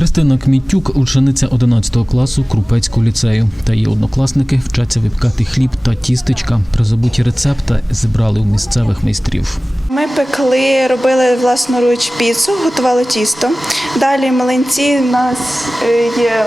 Христина Кмітюк, учениця 11 класу Крупецького ліцею. Та її однокласники вчаться випікати хліб та тістечка. Призабуті рецепти зібрали у місцевих майстрів. Ми пекли, робили власноруч піцу, готували тісто. Далі млинці у нас е, є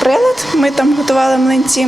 прилад, ми там готували млинці.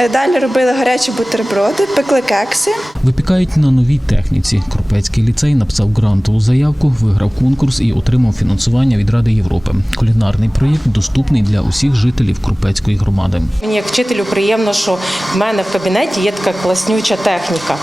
Е, Далі робили гарячі бутерброди, пекли кекси. Випікають на новій техніці. Крупецький ліцей написав грантову заявку, виграв конкурс і отримав фінансування від Ради Європи. Кулінарний проєкт доступний для усіх жителів Крупецької громади. Мені як вчителю приємно, що в мене в кабінеті є така класнюча техніка.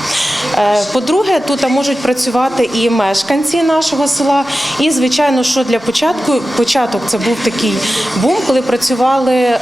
Е, По-друге, тут можуть працювати і мешканці нашого села. І, звичайно, що для початку початок це був такий бум, коли працювали е,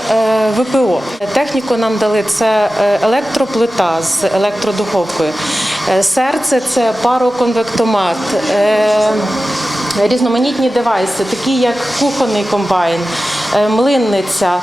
ВПО. Техніку нам дали це е, електроплита з електродуховкою. Е, Серце це пароконвектомат. Е, Різноманітні девайси, такі як кухонний комбайн, млинниця,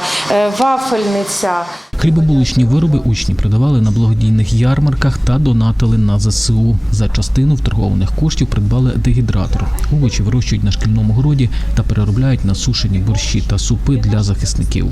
вафельниця. Хлібобулочні вироби учні продавали на благодійних ярмарках та донатили на ЗСУ. За частину вторгованих коштів придбали дегідратор. Овочі вирощують на шкільному городі та переробляють на сушені борщі та супи для захисників.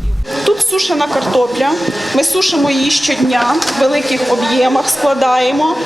Тут сушена картопля. Ми сушимо її щодня в великих об'ємах, складаємо.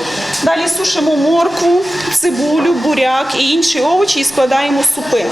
Далі сушимо моркву, цибулю, буряк і інші овочі і складаємо супи.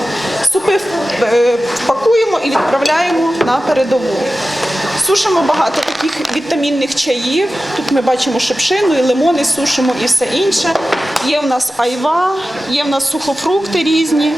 Супи е, пакуємо і відправляємо на передову. Сушимо багато таких вітамінних чаїв. Тут ми бачимо шипшину, і лимони сушимо і все інше. Є в нас айва, є в нас сухофрукти різні.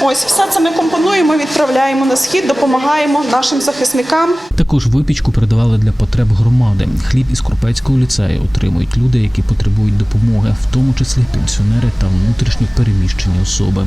Ось все це ми компонуємо, відправляємо на схід, допомагаємо нашим захисникам. Також випічку передавали для потреб громади. Хліб із Крупецького ліцею отримують люди, які потребують допомоги, в тому числі пенсіонери та внутрішньо переміщені особи.